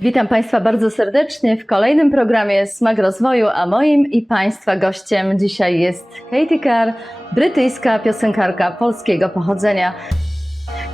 Witam Państwa bardzo serdecznie w kolejnym programie Smak Rozwoju, a moim i Państwa gościem dzisiaj jest Katie Carr, brytyjska piosenkarka polskiego pochodzenia.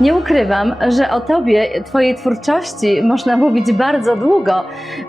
Nie ukrywam, że o Tobie, Twojej twórczości można mówić bardzo długo,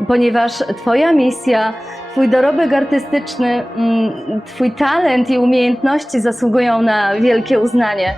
ponieważ Twoja misja, Twój dorobek artystyczny, mm, Twój talent i umiejętności zasługują na wielkie uznanie.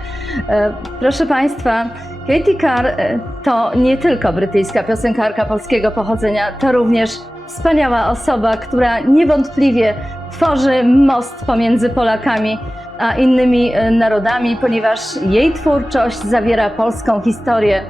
E, Proszę Państwa, Katie Carr e, to nie tylko brytyjska piosenkarka polskiego pochodzenia, to również wspaniała osoba, która niewątpliwie tworzy most pomiędzy Polakami a innymi e, narodami, ponieważ jej twórczość zawiera polską historię.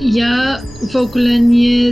Ja w ogóle nie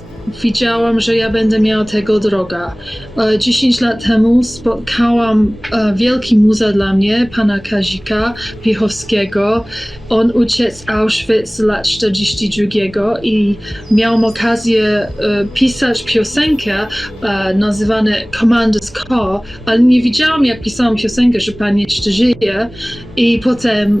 widziałam, że ja będę miała tego droga. E, 10 lat temu spotkałam e, wielki muza dla mnie, pana Kazika Piechowskiego. On uciekł z Auschwitz lat 42 i miałam okazję e, pisać piosenkę e, nazywane Commander's Call, ale nie wiedziałam jak pisałam piosenkę, że pan jeszcze żyje. I potem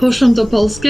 poszłam do Polski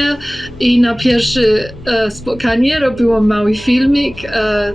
i na pierwsze e, spotkanie robiłam mały filmik e,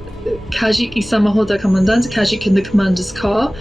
Kazik i samochoda komandanta, Kazik in the Commander's Car.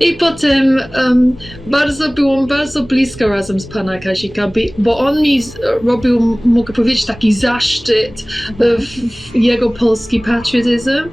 I potem em, bardzo byłam bardzo blisko razem z pana Kazika, bo on mi robił, mogę powiedzieć, taki zaszczyt e, w, w jego polski patriotyzm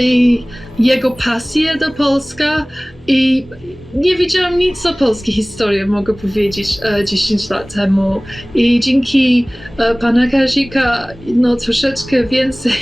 i jego pasję do Polska i nie wiedziałam nic o polskiej historii, mogę powiedzieć, e, 10 lat temu. I dzięki e, pana Kazika, no troszeczkę więcej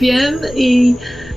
wiem i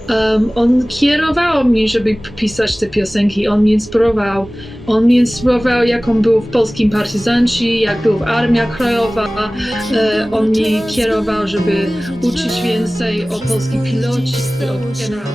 um, on kierował mnie, żeby pisać te piosenki. On mnie inspirował. On mnie inspirował, jak on był w polskim partyzanci, jak był w Armia Krajowa. E, on mnie kierował, żeby uczyć więcej o polskich piloci, o generał.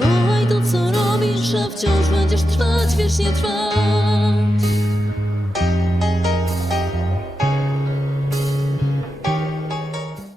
Kochaj to, co robisz, a wciąż będziesz trwać, wiecznie trwać.